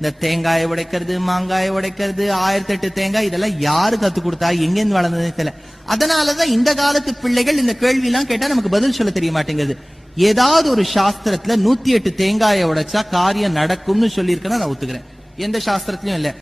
இந்த தேங்காயை உடைக்கிறது மாங்காயை உடைக்கிறது ஆயிரத்தி எட்டு தேங்காய் இதெல்லாம் யாரு கத்து கொடுத்தா எங்கேருந்து வளர்ந்ததுன்னு தெரியல. அதனாலதான் இந்த காலத்து பிள்ளைகள் இந்த கேள்வி எல்லாம் கேட்டா நமக்கு பதில் சொல்ல தெரிய மாட்டேங்குது. ஏதாவது ஒரு சாஸ்திரத்துல நூத்தி எட்டு தேங்காயை உடைச்சா காரியம் நடக்கும்னு சொல்லியிருக்கேன்னா நான் ஒத்துக்கிறேன். எந்த சாஸ்திரத்திலயும் இல்ல.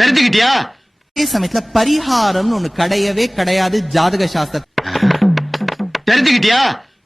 தெரிஞ்சுக்கிட்டியா? அதே சமயத்துல பரிகாரம்னு ஒண்ணு கிடையவே கிடையாது ஜாதக சாஸ்திரம் தெரிஞ்சுக்கிட்டியா?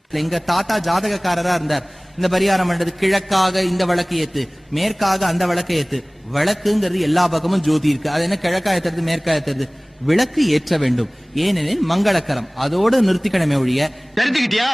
எங்க தாத்தா ஜாதகக்காரரா இருந்தார். இந்த பரிகாரம் பண்றது கிழக்காக இந்த விளக்கு ஏத்து மேற்காக அந்த வழக்கை ஏத்து. விளக்குங்கிறது எல்லா பக்கமும் ஜோதி இருக்கு. அது என்ன கிழக்கா ஏத்துறது மேற்கா ஏத்துறது? விளக்கு ஏற்ற வேண்டும். ஏனெனில் மங்களக்கரம் அதோடு நிறுத்திக்கணுமே ஒழிய. தெரிஞ்சுக்கிட்டியா?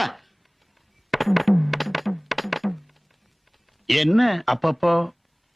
என்ன அப்பப்போ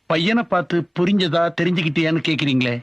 பையனை பார்த்து புரிஞ்சதா தெரிஞ்சுக்கிட்டியான்னு கேக்குறீங்களே?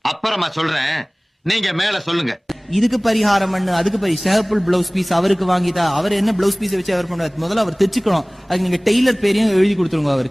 அப்புறமா சொல்றேன். நீங்க மேல சொல்லுங்க. இதுக்கு பரிகாரம் பண்ணு அதுக்கு பரி சிகப்புல் பிளவுஸ் பீஸ் அவருக்கு வாங்கிட்டா அவர் என்ன பிளவுஸ் பீஸ் வச்சு அவர் பண்ணுவார் முதல்ல அவர் தைச்சுக்கணும். அதுக்கு நீங்க டெய்லர் பேரையும் எழுதி கொடுத்துருங்க அவருக்கு.